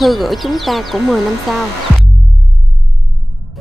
Thư gửi chúng ta của 10 năm sau.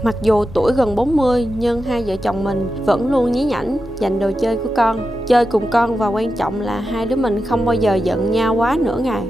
Mặc dù tuổi gần 40 nhưng hai vợ chồng mình vẫn luôn nhí nhảnh dành đồ chơi của con. Chơi cùng con và quan trọng là hai đứa mình không bao giờ giận nhau quá nửa ngày.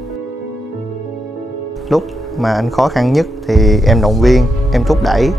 Lúc mà anh khó khăn nhất thì em động viên, em thúc đẩy.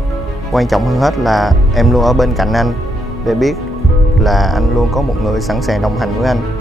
Quan trọng hơn hết là em luôn ở bên cạnh anh Để biết là anh luôn có một người sẵn sàng đồng hành với anh.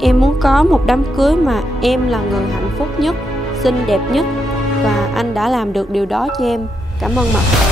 Em muốn có một đám cưới mà em là người hạnh phúc nhất, xinh đẹp nhất và anh đã làm được điều đó cho em. Cảm ơn Mật.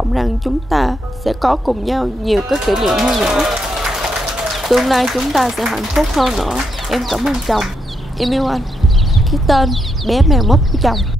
Vọng rằng chúng ta sẽ có cùng nhau nhiều các kỷ niệm hơn nữa. Tương lai chúng ta sẽ hạnh phúc hơn nữa. Em cảm ơn chồng. Em yêu anh. Cái tên bé mèo mất của chồng.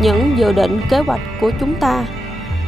Những dự định kế hoạch của chúng ta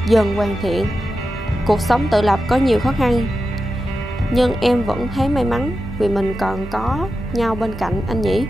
dần hoàn thiện. Cuộc sống tự lập có nhiều khó khăn, nhưng em vẫn thấy may mắn vì mình còn có nhau bên cạnh anh nhỉ.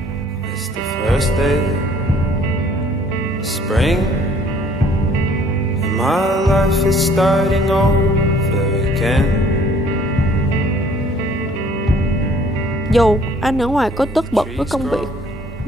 Spring, and my life is starting over again. Dù anh ở ngoài có tất bật với công việc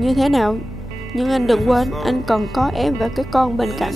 như thế nào? Nhưng anh đừng quên anh còn có em và cái con bên cạnh.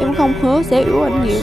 Em không hứa sẽ yêu anh nhiều.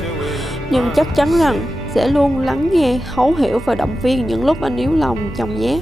Nhưng chắc chắn rằng sẽ luôn lắng nghe, thấu hiểu và động viên những lúc anh yếu lòng chồng nhé.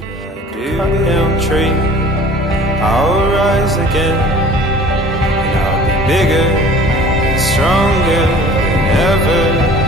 Bigger and stronger than ever.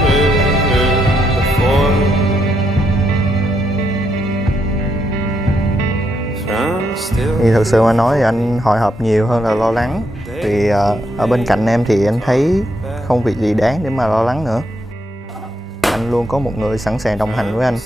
Thì thực sự mà nói thì anh hồi hộp nhiều hơn là lo lắng. Vì uh, ở bên cạnh em thì anh thấy không việc gì đáng để mà lo lắng nữa. Anh luôn có một người sẵn sàng đồng hành với anh.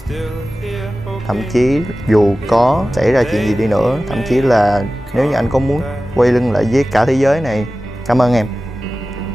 Thậm chí dù có xảy ra chuyện gì đi nữa thậm chí là nếu như anh có muốn quay lưng lại với cả thế giới này cảm ơn em.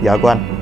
Vợ của anh.